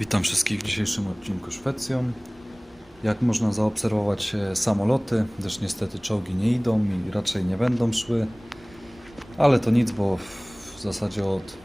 Witam wszystkich w dzisiejszym odcinku Szwecją. Jak można zaobserwować e, samoloty, też niestety czołgi nie idą i raczej nie będą szły. Ale to nic, bo w zasadzie od,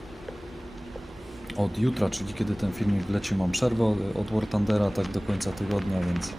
od jutra, czyli kiedy ten filmik leci, mam przerwę od- War Thundera, tak do końca tygodnia, więc,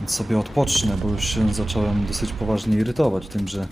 więc sobie odpocznę, bo już się zacząłem dosyć poważnie irytować tym, że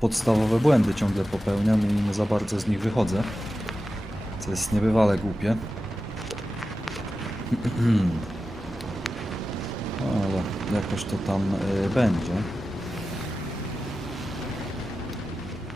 podstawowe błędy ciągle popełniam i nie za bardzo z nich wychodzę. Co jest niebywale głupie. Ale jakoś to tam y, będzie.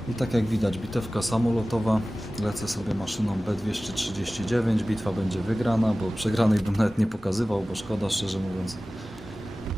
I tak jak widać, bitewka samolotowa. Lecę sobie maszyną B239. Bitwa będzie wygrana, bo przegranej bym nawet nie pokazywał, bo szkoda, szczerze mówiąc.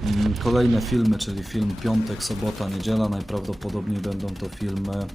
Mm, Kolejne filmy, czyli film piątek, sobota, niedziela. Najprawdopodobniej będą to filmy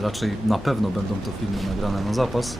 Raczej na pewno będą to filmy nagrane na zapas.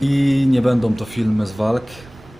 I nie będą to filmy z walk.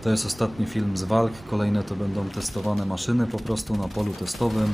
To jest ostatni film z walk. Kolejne to będą testowane maszyny po prostu na polu testowym.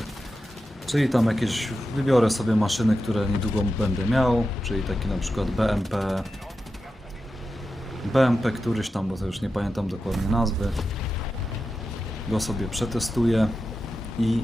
Czyli tam jakieś wybiorę sobie maszyny, które niedługo będę miał, czyli taki na przykład BMP BMP któryś tam, bo to już nie pamiętam dokładnie nazwy. Go sobie przetestuję i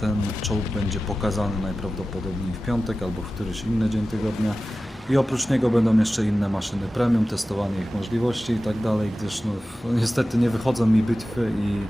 ten czołg będzie pokazany najprawdopodobniej w piątek albo w któryś inny dzień tygodnia. I oprócz niego będą jeszcze inne maszyny premium, testowanie ich możliwości i tak dalej, gdyż no, niestety nie wychodzą mi bitwy i,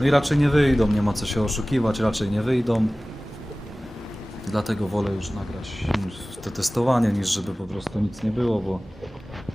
no i raczej nie wyjdą, nie ma co się oszukiwać, raczej nie wyjdą. Dlatego wolę już nagrać te testowanie, niż żeby po prostu nic nie było, bo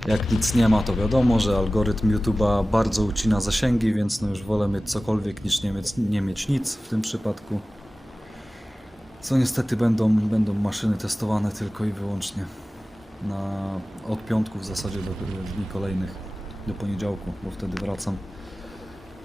jak nic nie ma, to wiadomo, że algorytm YouTube'a bardzo ucina zasięgi, więc no już wolę mieć cokolwiek niż nie mieć, nie mieć nic w tym przypadku. Co niestety będą, będą maszyny testowane tylko i wyłącznie na, od piątku w zasadzie do dni kolejnych, do poniedziałku, bo wtedy wracam,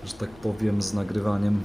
że tak powiem, z nagrywaniem.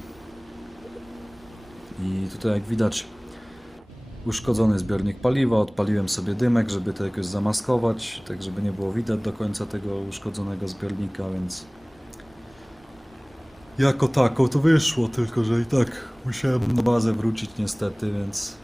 I tutaj jak widać uszkodzony zbiornik paliwa, odpaliłem sobie dymek, żeby to jakoś zamaskować, tak żeby nie było widać do końca tego uszkodzonego zbiornika, więc jako tako to wyszło, tylko że i tak musiałem na bazę wrócić niestety, więc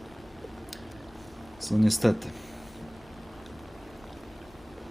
co niestety.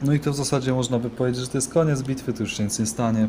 No i to w zasadzie można by powiedzieć, że to jest koniec bitwy, to już się nic nie stanie.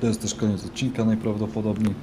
To jest też koniec odcinka najprawdopodobniej,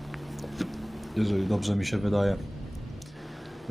jeżeli dobrze mi się wydaje.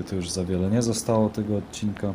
To już za wiele nie zostało tego odcinka.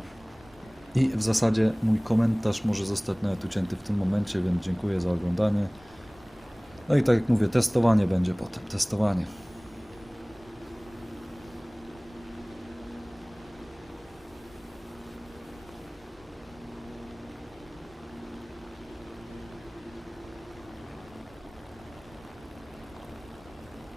I w zasadzie mój komentarz może zostać nawet ucięty w tym momencie, więc dziękuję za oglądanie. No i tak jak mówię, testowanie będzie potem, testowanie.